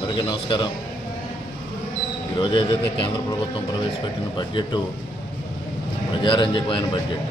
నమస్కారం. ఈరోజు ఏదైతే కేంద్ర ప్రభుత్వం ప్రవేశపెట్టిన బడ్జెట్ ప్రజారంజకమైన బడ్జెట్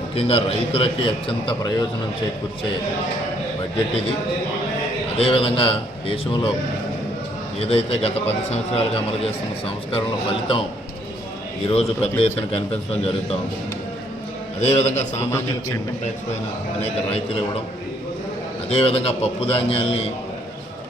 ముఖ్యంగా రైతులకి అత్యంత ప్రయోజనం చేకూర్చే బడ్జెట్ ఇది. అదేవిధంగా దేశంలో ఏదైతే గత పది సంవత్సరాలుగా అమలు చేస్తున్న సంస్కరణల ఫలితం ఈరోజు పెద్ద ఎత్తున కనిపించడం జరుగుతూ ఉంది. అదేవిధంగా సామాజిక ఇన్కమ్ ట్యాక్స్ పైన అనేక రాయితీలు ఇవ్వడం అదేవిధంగా పప్పు ధాన్యాల్ని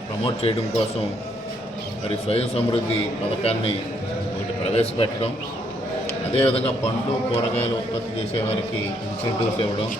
ప్రమోట్ చేయడం కోసం మరి స్వయం సమృద్ధి పథకాన్ని ఒకటి ప్రవేశపెట్టడం. అదేవిధంగా పండ్లు కూరగాయలు ఉత్పత్తి చేసేవారికి ఇన్సెంటివ్స్ ఇవ్వడం.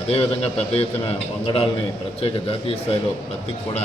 అదేవిధంగా పెద్ద ఎత్తున వంగడాలని ప్రత్యేక జాతీయ స్థాయిలో ప్రతికి కూడా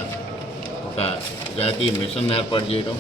ఒక జాతీయ మిషన్ ఏర్పాటు చేయడం.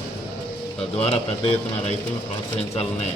తద్వారా పెద్ద ఎత్తున రైతులను ప్రోత్సహించాలనే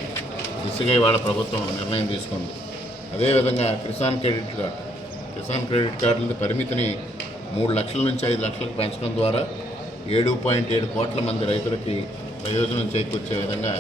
దిశగా ఇవాళ ప్రభుత్వం నిర్ణయం తీసుకుంది. అదేవిధంగా Kisan credit card. Kisan credit కార్డుల పరిమితిని మూడు లక్షల నుంచి ఐదు లక్షలకు పెంచడం ద్వారా ఏడు పాయింట్ ఏడు కోట్ల మంది రైతులకి ప్రయోజనం చేకూర్చే విధంగా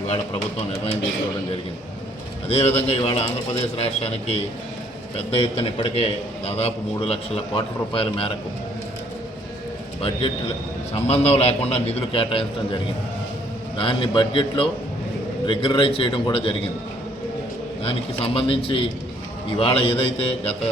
ఇవాళ ప్రభుత్వం నిర్ణయం తీసుకోవడం జరిగింది. అదేవిధంగా ఇవాళ ఆంధ్రప్రదేశ్ రాష్ట్రానికి పెద్ద ఎత్తున ఇప్పటికే దాదాపు మూడు లక్షల కోట్ల రూపాయల మేరకు బడ్జెట్ సంబంధం లేకుండా నిధులు కేటాయించడం జరిగింది. దాన్ని బడ్జెట్లో రెగ్యులరైజ్ చేయడం కూడా జరిగింది. దానికి సంబంధించి ఇవాళ ఏదైతే గత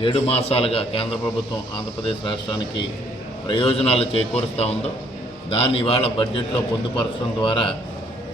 ఏడు మాసాలుగా కేంద్ర ప్రభుత్వం ఆంధ్రప్రదేశ్ రాష్ట్రానికి ప్రయోజనాలు చేకూరుస్తూ ఉందో దాన్ని ఇవాళ బడ్జెట్లో పొందుపరచడం ద్వారా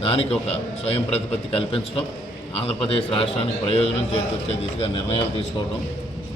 దానికి ఒక స్వయం ప్రతిపత్తి కల్పించడం ఆంధ్రప్రదేశ్ రాష్ట్రానికి ప్రయోజనం చేకూర్చే దిశగా నిర్ణయాలు తీసుకోవడం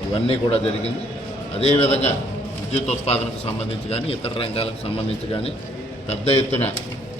ఇవన్నీ కూడా జరిగింది. అదేవిధంగా విద్యుత్ ఉత్పాదనకు సంబంధించి కానీ ఇతర రంగాలకు సంబంధించి కానీ పెద్ద ఎత్తున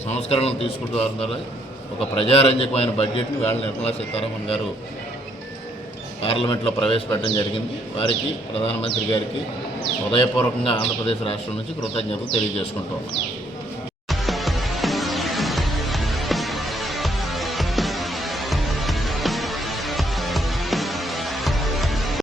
సంస్కరణలు తీసుకుంటున్న ద్వారా ఒక ప్రజారంజకమైన బడ్జెట్ని వేళ నిర్మలా సీతారామన్ గారు పార్లమెంట్లో ప్రవేశపెట్టడం జరిగింది. వారికి ప్రధానమంత్రి గారికి హృదయపూర్వకంగా ఆంధ్రప్రదేశ్ రాష్ట్రం నుంచి కృతజ్ఞతలు తెలియజేసుకుంటూ